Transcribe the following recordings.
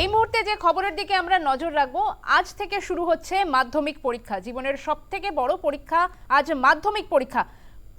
এই মুহূর্তে যে খবরের দিকে আমরা নজর রাখব, আজ থেকে শুরু হচ্ছে মাধ্যমিক পরীক্ষা। জীবনের সব থেকে বড় পরীক্ষা আজ মাধ্যমিক পরীক্ষা।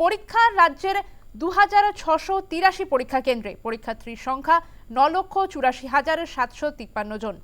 পরীক্ষা রাজ্যের দু হাজার ছশো তিরাশি পরীক্ষা কেন্দ্রে। পরীক্ষার্থীর সংখ্যা ন লক্ষ চুরাশি হাজার সাতশো তিপ্পান্ন জন।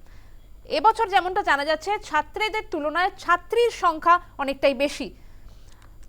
এবছর যেমনটা জানা যাচ্ছে, ছাত্রীদের তুলনায় ছাত্রীর সংখ্যা অনেকটাই বেশি।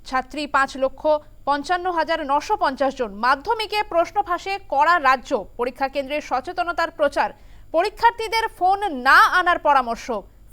ছাত্রী পাঁচ লক্ষ পঞ্চান্ন হাজার নশো পঞ্চাশ জন। মাধ্যমিকে প্রশ্ন ফাঁসে করা রাজ্য। পরীক্ষা কেন্দ্রের সচেতনতার প্রচার। পরীক্ষার্থীদের ফোন না আনার পরামর্শ।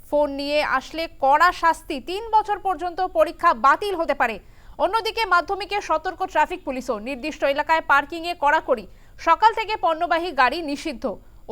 ফোন নিয়ে আসলে কড়া শাস্তি তিন বছর পর্যন্ত পরীক্ষা বাতিল হতে পারে। অন্যদিকে মাধ্যমিকে সতর্ক ট্রাফিক পুলিশও নির্দিষ্ট এলাকায় পার্কিংয়ে কড়াকড়ি। সকাল থেকে পণ্যবাহী গাড়ি নিষিদ্ধ।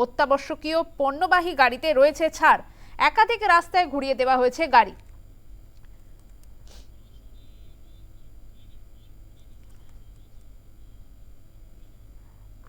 অত্যাবশ্যকীয় পণ্যবাহী গাড়িতে রয়েছে ছাড়। একাধিক রাস্তায় ঘুরিয়ে দেওয়া হয়েছে গাড়ি।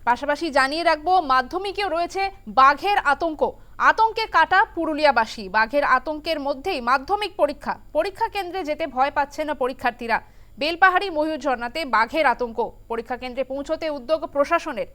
পাশাপাশি জানিয়ে রাখব, মাধ্যমিকেও রয়েছে বাঘের আতঙ্ক। আতঙ্কে কাটা পুরুলিয়াবাসী। বাঘের আতঙ্কের মধ্যেই মাধ্যমিক পরীক্ষা। পরীক্ষা কেন্দ্রে যেতে ভয় পাচ্ছে না পরীক্ষার্থীরা। বেলপাহাড়ি ময়ূর ঝর্ণাতে বাঘের আতঙ্ক। পরীক্ষা কেন্দ্রে পৌঁছতে উদ্যোগ প্রশাসনের।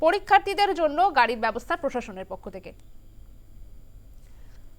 পরীক্ষার্থীদের জন্য গাড়ির ব্যবস্থা প্রশাসনের পক্ষ থেকে।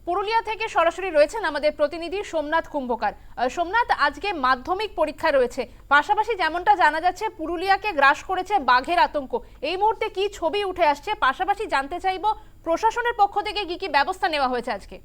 পুরুলিয়া থেকে সরাসরি রয়েছেন আমাদের প্রতিনিধি সোমনাথ কুম্ভকার। সোমনাথ, আজকে মাধ্যমিক পরীক্ষা রয়েছে। পাশাপাশি যেমনটা জানা যাচ্ছে, পুরুলিয়াকে গ্রাস করেছে বাঘের আতঙ্ক। এই মুহূর্তে কি ছবি উঠে আসছে? পাশাপাশি জানতে চাইব, প্রশাসনের পক্ষ থেকে কি কি ব্যবস্থা নেওয়া হয়েছে আজকে?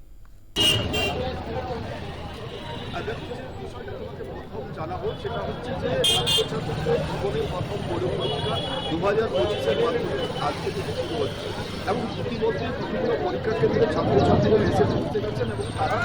জানাব সেটা হচ্ছে যে ছাত্রছাত্রীদের জীবনের প্রথম পরীক্ষা দু হাজার পঁচিশের মাধ্যমে আজকে থেকে শুরু হচ্ছে। এবং ইতিমধ্যে বিভিন্ন পরীক্ষা কেন্দ্রে ছাত্রছাত্রীরা এসে পৌঁছে গেছেন এবং তারা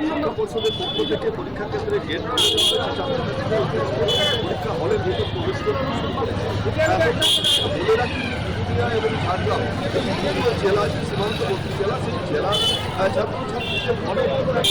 শিক্ষা পর্ষদের পক্ষ থেকে পরীক্ষা কেন্দ্রে গেট ছাত্রছাত্রীরা পরীক্ষা হলের ভেতর প্রবেশ করতে শুরু করেছে। পুরুলিয়া এবং ঝাড়গ্রাম। জেলা সীমান্তবর্তী জেলা সেই জেলার ছাত্রছাত্রীদের অনেক পরিবেশ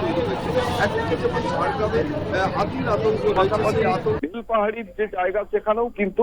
তৈরি হয়েছে। যেমন ঝাড়গ্রামে হাতির আতঙ্ক রয়েছে পাহাড়ির যে জায়গা সেখানেও কিন্তু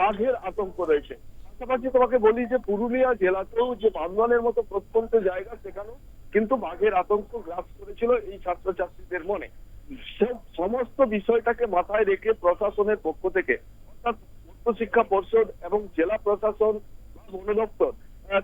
বাঘের আতঙ্ক রয়েছে। পাশাপাশি তোমাকে বলি যে পুরুলিয়া জেলাতেও যে বান্দোয়ানের মতো প্রত্যন্ত জায়গা সেখানেও কিন্তু বাঘের আতঙ্ক গ্রাস করেছিল এই ছাত্রছাত্রীদের মনে। সমস্ত বিষয়টাকে মাথায় রেখে প্রশাসনের পক্ষ থেকে অর্থাৎ উচ্চশিক্ষা পর্ষদ এবং জেলা প্রশাসন বন দপ্তর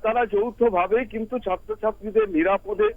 তারা যৌথভাবেই কিন্তু ছাত্রছাত্রীদের নিরাপদে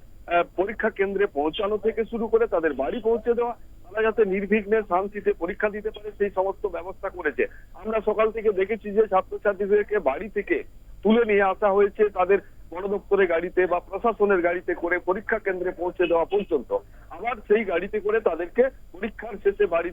পরীক্ষা কেন্দ্রে পৌঁছানো থেকে শুরু করে তাদের বাড়ি পৌঁছে দেওয়া, তারা যাতে নির্বিঘ্নে শান্তিতে পরীক্ষা দিতে পারে সেই সমস্ত ব্যবস্থা করেছে। আমরা সকাল থেকে দেখেছি যে ছাত্রছাত্রীদেরকে বাড়ি থেকে তুলে নিয়ে আসা হয়েছে তাদের বন দপ্তরের গাড়িতে বা প্রশাসনের গাড়িতে করে পরীক্ষা কেন্দ্রে পৌঁছে দেওয়া পর্যন্ত। আবার সেই গাড়িতে করে তাদেরকে পরীক্ষার শেষে বাড়ি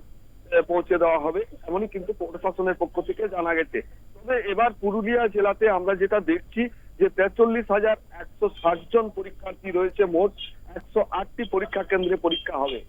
পৌঁছে দেওয়া হবে। এমনই কিন্তু প্রশাসনের পক্ষ থেকে জানা গেছে। তবে এবার পুরুলিয়া জেলাতে আমরা যেটা দেখছি যে তেতাল্লিশ হাজার একশো ষাট জন পরীক্ষার্থী রয়েছে, মোট একশো আটটি পরীক্ষা কেন্দ্রে পরীক্ষা হবে।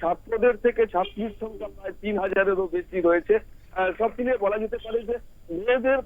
ছাত্রদের থেকে ছাত্রীর সংখ্যা প্রায় তিন হাজারেরও বেশি রয়েছে। সব মিলিয়ে বলা যেতে পারে যে মেয়েদের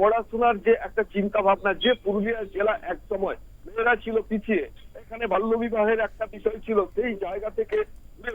পড়াশোনার যে একটা চিন্তা ভাবনা যে পুরুলিয়া জেলা এক সময় মেয়েরা ছিল পিছিয়ে, এখানে বাল্যবিবাহের একটা বিষয় ছিল, সেই জায়গা থেকে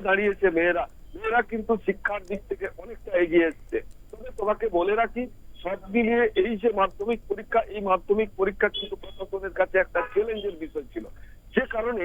দাঁড়িয়েছে মেয়েরা। মেয়েরা কিন্তু শিক্ষার দিক থেকে অনেকটা এগিয়ে এসছে। তবে তোমাকে বলে রাখি, সব মিলিয়ে এই যে মাধ্যমিক পরীক্ষা, এই মাধ্যমিক পরীক্ষা কিন্তু প্রশাসনের কাছে একটা চ্যালেঞ্জের বিষয় ছিল। যে কারণে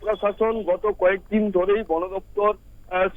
প্রশাসন গত কয়েকদিন ধরেই বন দপ্তর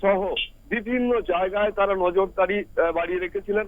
সহ বিভিন্ন জায়গায় তারা নজরদারি বাড়িয়ে রেখেছিলেন।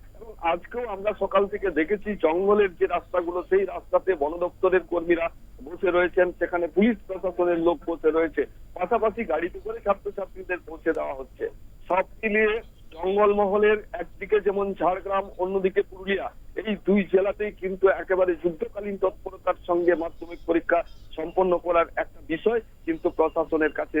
আজকেও আমরা সকাল থেকে দেখেছি জঙ্গলের যে রাস্তাগুলো, সেই রাস্তাতে বন দপ্তরের কর্মীরা বসে রয়েছেন। সেখানে পুলিশ প্রশাসনের লোক বসে রয়েছে। পাশাপাশি গাড়িতে করে ছাত্রছাত্রীদের পৌঁছে দেওয়া হচ্ছে। সব মিলিয়ে জঙ্গলমহলের একদিকে যেমন ঝাড়গ্রাম, অন্যদিকে পুরুলিয়া, এই দুই জেলাতেই কিন্তু একেবারে যুদ্ধকালীন তৎপরতার সঙ্গে মাধ্যমিক পরীক্ষা সম্পন্ন করার একটা বিষয় কিন্তু প্রশাসনের কাছে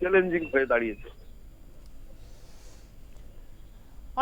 চ্যালেঞ্জিং হয়ে দাঁড়িয়েছে।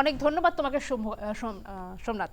অনেক ধন্যবাদ তোমাকে সোমনাথ।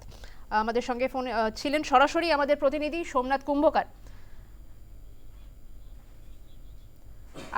আমাদের সঙ্গে ফোন ছিলেন সরাসরি আমাদের প্রতিনিধি সোমনাথ কুম্ভকার।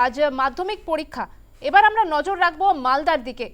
আজ মাধ্যমিক পরীক্ষা। এবার আমরা নজর রাখব মালদার দিকে।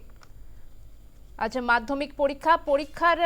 আজ মাধ্যমিক পরীক্ষা, পরীক্ষার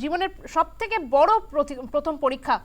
জীবনের সব থেকে বড় প্রথম পরীক্ষা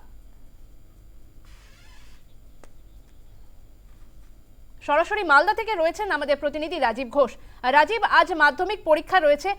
সরাসরি মালদা থেকে রয়েছেন আমাদের প্রতিনিধি রাজীব ঘোষ। রাজীব, আজ মাধ্যমিক পরীক্ষা রয়েছে।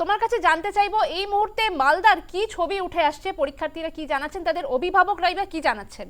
তোমার কাছে জানতে চাইব, এই মুহূর্তে মালদার কি ছবি উঠে আসছে? পরীক্ষার্থীরা কি জানাচ্ছেন? তাদের অভিভাবকরাই বা কি জানাচ্ছেন?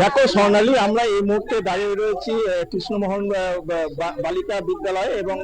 দেখো স্বর্ণালী, আমরা এই মুহূর্তে দাঁড়িয়ে রয়েছি কৃষ্ণমোহন বালিকা বিদ্যালয়ে এবং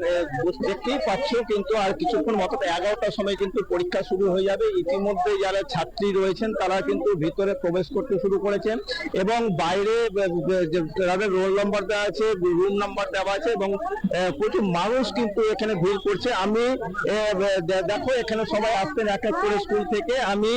দেখতেই পাচ্ছ কিন্তু আর কিছুক্ষণ মতো, এগারোটার সময় কিন্তু পরীক্ষা শুরু হয়ে যাবে। ইতিমধ্যে যারা ছাত্রী রয়েছেন, তারা কিন্তু ভিতরে প্রবেশ করতে শুরু করেছেন এবং বাইরে যাদের রোল নাম্বার দেওয়া আছে রুম নাম্বার দেওয়া আছে এবং প্রচুর মানুষ কিন্তু এখানে ভিড় করছে। আমি দেখো এখানে সবাই আসতেন এক এক করে স্কুল থেকে। আমি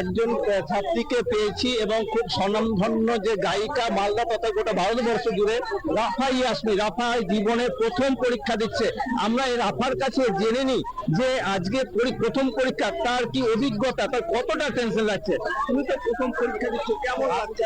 একজন ছাত্রীকে পেয়েছি এবং খুব স্বনামধন্য যে গায়িকা মালদা তথা গোটা ভারতবর্ষ জুড়ে রাফা ইয়াসমি রাফা জীবনের প্রথম পরীক্ষা দিচ্ছে। আমরা এই রাফার কাছে জেনে নিই যে আজকে প্রথম পরীক্ষা, তার কি অভিজ্ঞতা, তার কতটা টেনশন লাগছে? তুমি তো প্রথম পরীক্ষা দিচ্ছ, কেমন লাগছে?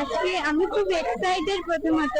আজকে আমি খুব এক্সাইটেড প্রথমত।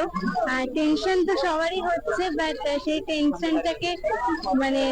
টেনশন তো সবারই হচ্ছে বাট সেই টেনশনটাকে মানে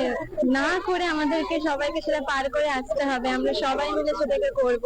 না করে আমাদেরকে সবাইকে সেটা পার করে আসতে হবে। আমরা সবাই মিলে সেটাকে করব।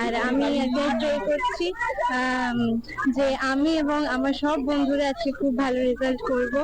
আর আমি আজকে ট্রাই আম, যে আমি এবং আমার সব বন্ধুরা আজকে খুব ভালো রেজাল্ট করব।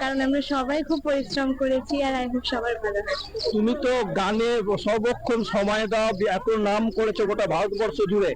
কারণ আমরা সবাই খুব পরিশ্রম করেছি আর আই হোপ সবার ভালো তুমি তো গানে সর্বক্ষণ সময় দাও এত নাম করেছ গোটা ভারতবর্ষ জুড়ে।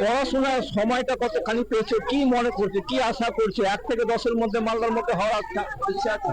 পড়াশোনার সময়টা কতখানি পেয়েছ কি মনে করছ কি আশা করছ? এক থেকে দশের মধ্যে মালদার মধ্যে হওয়ার ইচ্ছা আছে?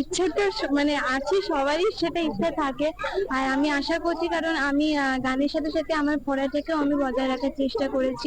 ইচ্ছে তো মানে আছে সবারই সেটা ইচ্ছা থাকে। আর আমি আশা করছি কারণ আমি গানের সাথে সাথে আমার পড়াটাকেও আমি বজায় রাখার চেষ্টা করেছি।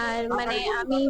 আর মানে আমি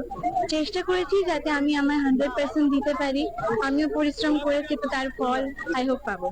চেষ্টা করেছি যাতে আমি আমার হান্ড্রেড পার্সেন্ট দিতে পারি। আমিও পরিশ্রম করেছি তো তার ফল আই হোপ পাবো।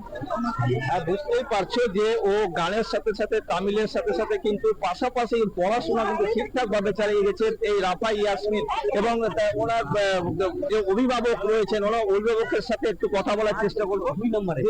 বুঝতেই পারছ যে ও গানের সাথে সাথে তামিলের সাথে সাথে কিন্তু পাশাপাশি পড়াশোনা কিন্তু ঠিকঠাক ভাবে চালিয়ে গেছে এই রাফা ইয়াসমিন। এবং ওনার আহ, যে অভিভাবক রয়েছেন ওনার অভিভাবকের সাথে একটু কথা বলার চেষ্টা করব। দুই নম্বরে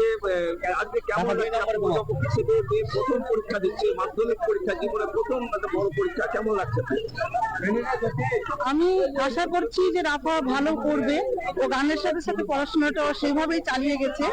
আজকে কেমন অভিভাবক হিসেবে যে প্রথম পরীক্ষা দিচ্ছে মাধ্যমিক পরীক্ষা জীবনে প্রথম একটা বড় পরীক্ষা কেমন লাগছে? আমি আশা করছি যে রাফা ভালো করবে। ও গানের সাথে সাথে পড়াশোনাটা ও সেভাবেই চালিয়ে গেছে।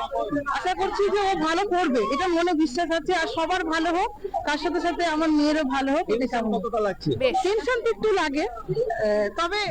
আশা করছি যে ও ভালো করবে। এটা মনে বিশ্বাস আছে। আর সবার ভালো হোক তার সাথে সাথে আমার মেয়েরও ভালো হোক এটা কতটা লাগছে? টেনশন তো একটু লাগে। আহ, তবে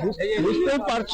বুঝতেই পারছ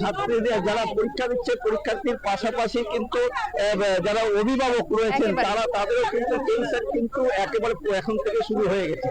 ছাত্রীদের যারা পরীক্ষা দিচ্ছে পরীক্ষার্থীর পাশাপাশি কিন্তু আহ, যারা অভিভাবক রয়েছেন তারা তাদেরও কিন্তু টেনশন কিন্তু একেবারে এখন থেকে শুরু হয়ে গেছে।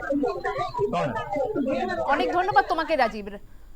অনেক ধন্যবাদ তোমাকে, রাজীব।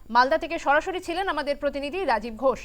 মালদা থেকে সরাসরি ছিলেন আমাদের প্রতিনিধি রাজীব ঘোষ।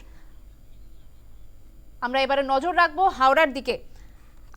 আমরা এবারে নজর রাখব হাওড়ার দিকে।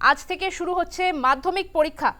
আজ থেকে শুরু হচ্ছে মাধ্যমিক পরীক্ষা।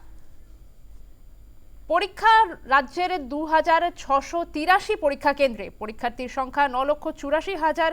পরীক্ষা রাজ্যের দু হাজার ছশো তিরাশি পরীক্ষা কেন্দ্রে। পরীক্ষার্থীর সংখ্যা ন লক্ষ চুরাশি হাজার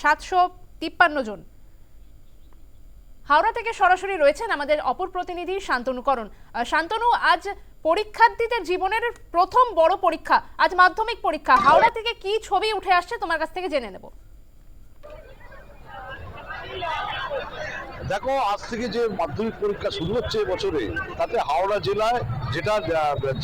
সাতশো তিপ্পান্ন জন। হাওড়া থেকে সরাসরি রয়েছেন আমাদের অপর প্রতিনিধি শান্তনুকরণ আহ, শান্তনু আজ পরীক্ষার্থীদের জীবনের প্রথম বড় পরীক্ষা আজ মাধ্যমিক পরীক্ষা হাওড়া থেকে কি ছবি উঠে আসছে তোমার কাছ থেকে জেনে নেব। দেখো আজ থেকে যে মাধ্যমিক পরীক্ষা শুরু হচ্ছে এবছরে তাতে হাওড়া জেলায় যেটা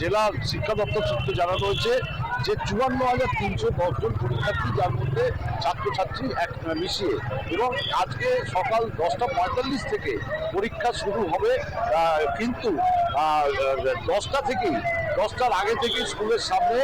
জেলা শিক্ষা দপ্তর সূত্রে জানানো হয়েছে যে চুয়ান্ন হাজার তিনশো দশজন পরীক্ষার্থী যার মধ্যে ছাত্রছাত্রী এক মিশিয়ে এবং আজকে সকাল দশটা পঁয়তাল্লিশ থেকে পরীক্ষা শুরু হবে কিন্তু দশটা থেকেই, দশটার আগে থেকে স্কুলের সামনে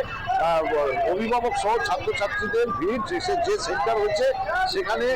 অভিভাবক সহ ছাত্রছাত্রীদের ভিড়, যে যে সেন্টার হয়েছে, সেখানে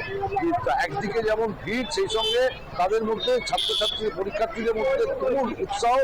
একদিকে যেমন ভিড়, সেই সঙ্গে তাদের মধ্যে ছাত্রছাত্রী পরীক্ষার্থীদের মধ্যে তুমুল উৎসাহ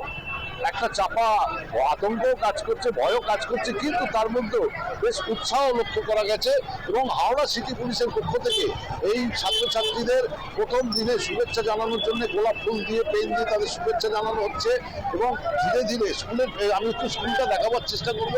একটা চাপা আতঙ্ক কাজ করছে, ভয়ও কাজ করছে, কিন্তু তার মধ্যেও বেশ উৎসাহ লক্ষ্য করা গেছে এবং হাওড়া সিটি পুলিশের পক্ষ থেকে এই ছাত্রছাত্রীদের প্রথম দিনে শুভেচ্ছা জানানোর জন্য গোলাপ ফুল দিয়ে, পেন দিয়ে তাদের শুভেচ্ছা জানানো হচ্ছে এবং ধীরে ধীরে স্কুলের আমি একটু স্কুলটা দেখাবার চেষ্টা করব।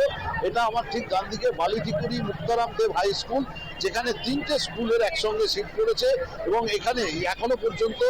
এটা আমার ঠিক ডান দিকে বালিটিকুড়ি মুক্তারাম দেব হাই স্কুল, যেখানে তিনটে স্কুলের একসঙ্গে সিট করেছে এবং এখানে এখনও পর্যন্ত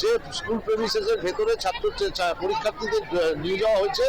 যে স্কুল প্রেমিসেসের ভেতরে ছাত্র পরীক্ষার্থীদের যাওয়া হয়েছে।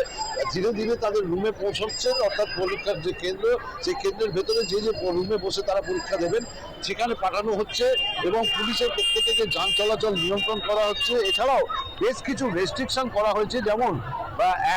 ধীরে ধীরে তাদের রুমে পৌঁছচ্ছে অর্থাৎ পরীক্ষার যে কেন্দ্র, সেই কেন্দ্রের ভেতরে যে যে রুমে বসে তারা পরীক্ষা দেবেন, সেখানে পাঠানো হচ্ছে এবং পুলিশের পক্ষ থেকে যান চলাচল নিয়ন্ত্রণ করা হচ্ছে। এছাড়াও বেশ কিছু রেস্ট্রিকশন করা হয়েছে, যেমন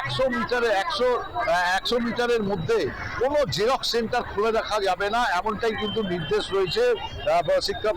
একশো মিটারে একশো একশো মিটারের মধ্যে কোনো জেরক্স সেন্টার খুলে রাখা যাবে না, এমনটাই কিন্তু নির্দেশ রয়েছে শিক্ষা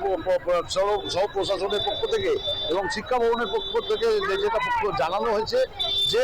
সহ প্রশাসনের পক্ষ থেকে এবং শিক্ষা ভবনের পক্ষ থেকে যেটা জানানো হয়েছে যে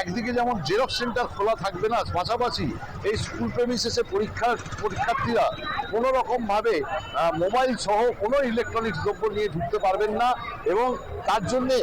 একদিকে যেমন জেরক্স সেন্টার খোলা থাকবে না পাশাপাশি এই স্কুল প্রেমিসেসে পরীক্ষার পরীক্ষার্থীরা কোনো রকম ভাবে আহ, মোবাইল সহ কোনো ইলেকট্রনিক্স দ্রব্য নিয়ে ঢুকতে পারবেন না এবং তার জন্যে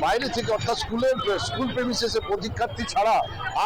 বাইরে থেকে অর্থাৎ স্কুলের স্কুল প্রেমিসেসে পরীক্ষার্থী ছাড়া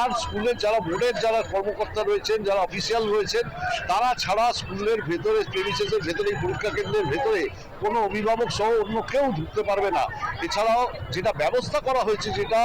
আর স্কুলের যারা বোর্ডের যারা কর্মকর্তা রয়েছেন যারা অফিসিয়াল রয়েছেন তারা ছাড়া স্কুলের ভেতরে প্রেমিসেসের ভেতরে এই পরীক্ষা কেন্দ্রের ভেতরে কোনো অভিভাবক সহ অন্য কেউ ঢুকতে পারবে না। এছাড়াও যেটা ব্যবস্থা করা হয়েছে যেটা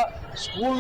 স্কুল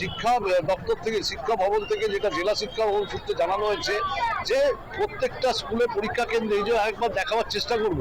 শিক্ষা দপ্তর থেকে, শিক্ষা ভবন থেকে যেটা জেলা শিক্ষা ভবন সূত্রে জানানো হয়েছে যে প্রত্যেকটা স্কুলে পরীক্ষা কেন্দ্রে, এই যে একবার দেখাবার চেষ্টা করব,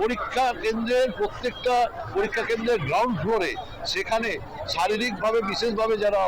পরীক্ষা কেন্দ্রের প্রত্যেকটা পরীক্ষা কেন্দ্রের গ্রাউন্ড ফ্লোরে সেখানে শারীরিকভাবে, বিশেষভাবে যারা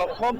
সক্ষম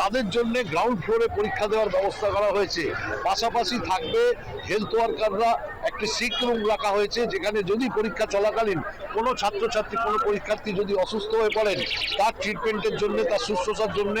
তাদের জন্য গ্রাউন্ড ফ্লোরে পরীক্ষা দেওয়ার ব্যবস্থা করা হয়েছে। পাশাপাশি থাকবে হেলথ ওয়ার্কাররা একটি সিক রুম রাখা হয়েছে যেখানে যদি পরীক্ষা চলাকালীন কোনো ছাত্রছাত্রী, কোনো পরীক্ষার্থী যদি অসুস্থ হয়ে পড়েন, তার ট্রিটমেন্টের জন্য, তার শুশ্রূষার জন্য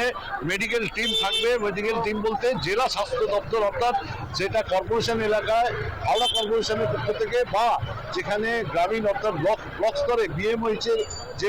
মেডিকেল টিম থাকবে। মেডিকেল টিম বলতে জেলা স্বাস্থ্য দপ্তর অর্থাৎ যেটা কর্পোরেশন এলাকায়, হাওড়া কর্পোরেশনের পক্ষ থেকে বা যেখানে গ্রামীণ অর্থাৎ ব্লক ব্লক স্তরে বিএমওইচের যে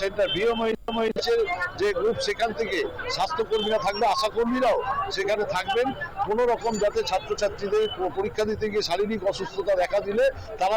সেন্টার বিএমওইচের যে গ্রুপ সেখান থেকে স্বাস্থ্যকর্মীরা থাকবে, আশাকর্মীরাও সেখানে থাকবেন। কোনো রকম যাতে ছাত্রছাত্রীদের পরীক্ষা দিতে গিয়ে শারীরিক অসুস্থতা দেখা দিলে তারা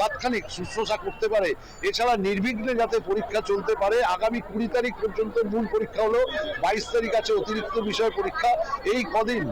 তাৎক্ষণিক শুশ্রূষা করতে পারে। এছাড়া নির্বিঘ্নে যাতে পরীক্ষা চলতে পারে, আগামী কুড়ি তারিখ পর্যন্ত মূল পরীক্ষা হলো বাইশ তারিখ আছে অতিরিক্ত বিষয় পরীক্ষা। এই কদিন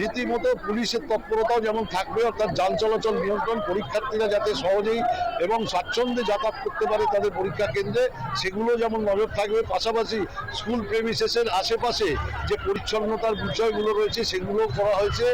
রীতিমতো পুলিশের তৎপরতাও যেমন থাকবে, অর্থাৎ যান চলাচল নিয়ন্ত্রণ, পরীক্ষার্থীরা যাতে সহজেই এবং স্বাচ্ছন্দ্যে যাতায়াত করতে পারে তাদের পরীক্ষা কেন্দ্রে, সেগুলো যেমন নজর থাকবে, পাশাপাশি স্কুল প্রেমিসেসের আশেপাশে যে পরিচ্ছন্নতার বিষয়গুলো রয়েছে সেগুলো করা হয়েছে।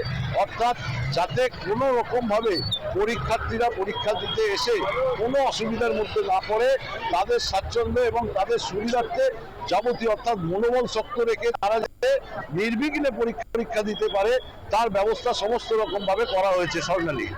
অর্থাৎ যাতে কোনো রকমভাবে পরীক্ষার্থীরা পরীক্ষা দিতে এসে কোনো অসুবিধার মধ্যে না পড়ে, তাদের স্বাচ্ছন্দ্য এবং তাদের সুবিধার্থে যাবতীয় অর্থাৎ মনোবল শক্ত রেখে তারা যাতে নির্বিঘ্নে পরীক্ষা পরীক্ষা দিতে পারে, তার ব্যবস্থা সমস্ত রকমভাবে করা হয়েছে স্বর্ণালী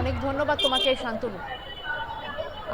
অনেক ধন্যবাদ তোমাকে, শান্তনু।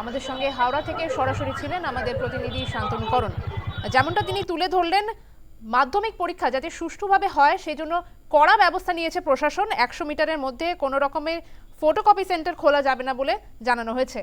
আমাদের সঙ্গে হাওড়া থেকে সরাসরি ছিলেন আমাদের প্রতিনিধি শান্তনু করণ। যেমনটা তিনি তুলে ধরলেন, মাধ্যমিক পরীক্ষা যাতে সুষ্ঠুভাবে হয় সেই জন্য কড়া ব্যবস্থা নিয়েছে প্রশাসন। একশো মিটারের মধ্যে কোনো রকমের ফটোকপি সেন্টার খোলা যাবে না বলে জানানো হয়েছে।